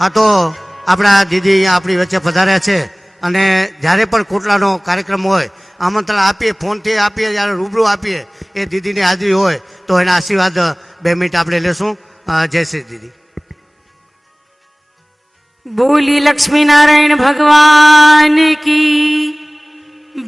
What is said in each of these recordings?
હા તો આપણા દીદી આપણી વચ્ચે પધાર્યા છે અને જ્યારે પણ કોટલાનો કાર્યક્રમ હોય, આમંત્રણ આપીએ, ફોનથી આપીએ, જ્યારે રૂબરૂ આપીએ, એ દીદીની હાજરી હોય, તો એના આશીર્વાદ બે મિનિટ આપણે લેશું. જય શ્રી દીદી. બોલી લક્ષ્મીનારાયણ ભગવાન કી,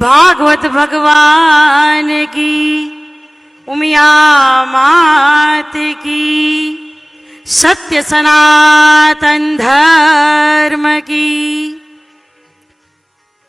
ભાગવત ભગવાન કી, ઉમિયા માત કી સત્ય સનાતન ધર્મ કી.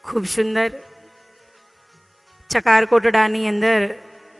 ખૂબ સુંદર. ચકાર કોટડાની અંદર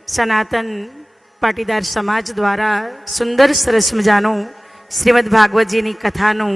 સનાતન પાટીદાર સમાજ દ્વારા સુંદર સરસ મજાનું શ્રીમદ ભાગવતજીની કથાનું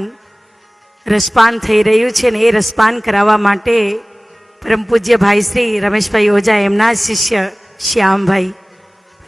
રસપાન થઈ રહ્યું છે ને એ રસપાન કરાવવા માટે પરમ પૂજ્ય ભાઈ શ્રી રમેશભાઈ ઓઝા, એમના શિષ્ય શ્યામભાઈ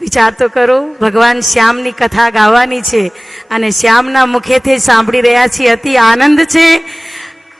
વિચાર તો કરો. ભગવાન શ્યામની કથા ગાવાની છે અને શ્યામના મુખેથી સાંભળી રહ્યા છીએ. અતિ આનંદ છે.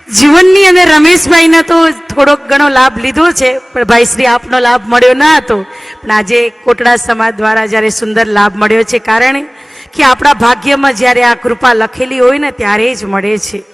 જીવનની અંદર રમેશભાઈને તો થોડોક ઘણો લાભ લીધો છે, પણ ભાઈ શ્રી આપનો લાભ મળ્યો ન હતો. પણ આજે કોટડા સમાજ દ્વારા જ્યારે સુંદર લાભ મળ્યો છે, કારણ કે આપણા ભાગ્યમાં જ્યારે આ કૃપા લખેલી હોય ને, ત્યારે જ મળે છે.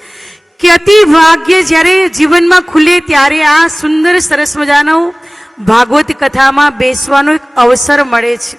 કે અતિ ભાગ્ય જ્યારે જીવનમાં ખુલે, ત્યારે આ સુંદર, સરસ મજાનો ભાગવત કથામાં બેસવાનો એક અવસર મળે છે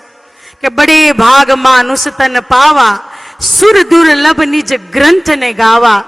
કે બડે ભાગમાં અનુસતન પાવા, સુર દુર્લભ નિજ ગ્રંથને ગાવા.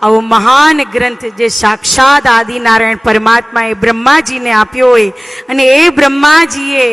આવો મહાન ગ્રંથ જે સાક્ષાત આદિનારાયણ પરમાત્માએ બ્રહ્માજીને આપ્યો હોય અને એ બ્રહ્માજીએ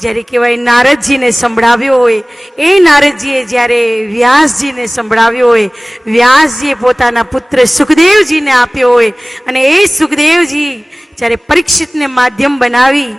જ્યારે કહેવાય નારદજીને સંભળાવ્યો હોય, એ નારદજીએ જ્યારે વ્યાસજીને સંભળાવ્યો હોય, વ્યાસજીએ પોતાના પુત્ર સુખદેવજીને આપ્યો હોય અને એ સુખદેવજી જ્યારે પરીક્ષિતને માધ્યમ બનાવી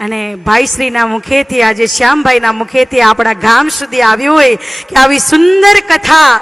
અને ભાઈશ્રીના મુખેથી, આજે શ્યામભાઈના મુખેથી આપણા ગામ સુધી આવ્યું હોય કે આવી સુંદર કથા,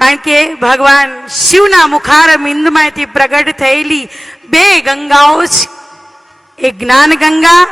કારણ કે ભગવાન શિવના મુખાર મિંદમાંથી પ્રગટ થયેલી બે ગંગાઓ છે એક જ્ઞાન ગંગા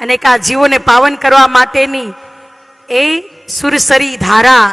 અને એક આ જીવોને પાવન કરવા માટેની એ સુરસરી ધારા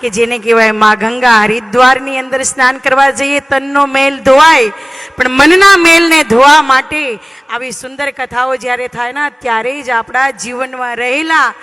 કે જેને કહેવાય મા ગંગા હરિદ્વારની અંદર સ્નાન કરવા જઈએ, તનનો મેલ ધોવાય પણ મનના મેલને ધોવા માટે આવી સુંદર કથાઓ જ્યારે થાય ને, ત્યારે જ આપણા જીવનમાં રહેલા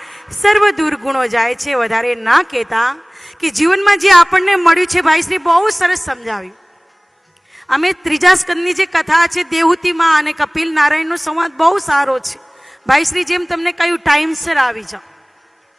સર્વ દુર્ગુણો જાય છે. વધારે ના કહેતા કે જીવનમાં જે આપણને મળ્યું છે ભાઈશ્રી બહુ સરસ સમજાવ્યું. અમે ત્રીજા સ્કંદની જે કથા છે દેહુતિમાં અને કપિલ નારાયણનો સંવાદ બહુ સારો છે. ભાઈશ્રી જેમ તમને કહ્યું ટાઈમસર આવી જાઓ.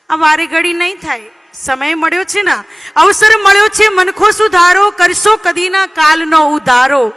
આ વારે ઘડી નહીં થાય. સમય મળ્યો છે ને? અવસર મળ્યો છે. મનખો સુધારો, કરશો કદીના કાલનો ઉધારો.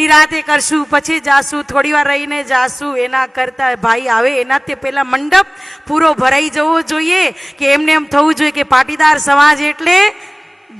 નિરાતે કરશું, પછી જાશું, થોડી વાર રહીને જાશું, એના કરતા ભાઈ આવે. એના તે પહેલાં મંડપ પૂરો ભરાઈ જવો જોઈએ કે એમને એમ થવું જોઈએ કે પાટીદાર સમાજ એટલે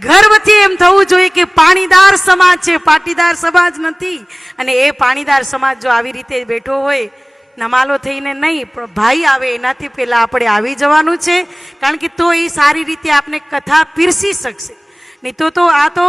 ગર્વથી એમ થવું જોઈએ કે પાણીદાર સમાજ છે. પાટીદાર સમાજ નથી. અને એ પાણીદાર સમાજ જો આવી રીતે બેઠો હોય, નમાલો થઈને નહીં, પણ ભાઈ આવે, એનાથી પહેલાં આપણે આવી જવાનું છે. કારણ કે તો એ સારી રીતે આપણે કથા પીરસી શકશે. નહીં તો તો આ તો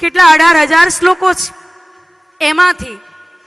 કેટલા અઢાર હજાર શ્લોકો છે. એમાંથી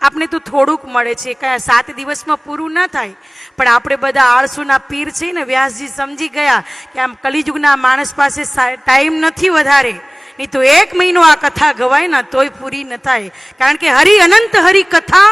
આપણે તો થોડુંક મળે છે કયા સાત દિવસમાં પૂરું ન થાય, પણ આપણે બધા આળસુના પીર છે ને વ્યાસજી સમજી ગયા કે આમ કલિયુગના માણસ પાસે ટાઈમ નથી વધારે, નહીં તો એક મહિનો આ કથા ગવાય ને તોય પૂરી ન થાય. કારણ કે હરિ અનંત હરિ કથા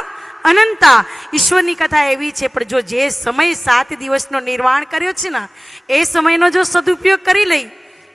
અનંતા ઈશ્વરની કથા એવી છે, પણ જો જે સમય સાત દિવસનો નિર્વાણ કર્યો છે ને, એ સમયનો જો સદુપયોગ કરી લઈ,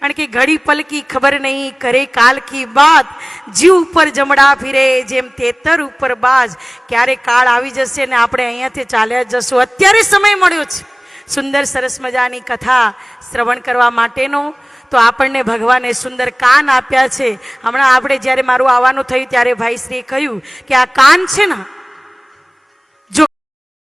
કારણ કે ઘડી પલકી ખબર નહીં કરે કાલ કી બાત જીવ ઉપર જમડા ફિરે, જેમ તેતર ઉપર બાજ. ક્યારે કાળ આવી જશે ને આપણે અહીંયાથી ચાલ્યા જશું? અત્યારે સમય મળ્યો છે. સુંદર સરસ મજાની કથા શ્રવણ કરવા માટેનો. તો આપણને ભગવાને સુંદર કાન આપ્યા છે. હમણાં આપણે જ્યારે મારું આવવાનું થયું ત્યારે ભાઈ શ્રીએ કહ્યું કે આ કાન છે ને